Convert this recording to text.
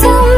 so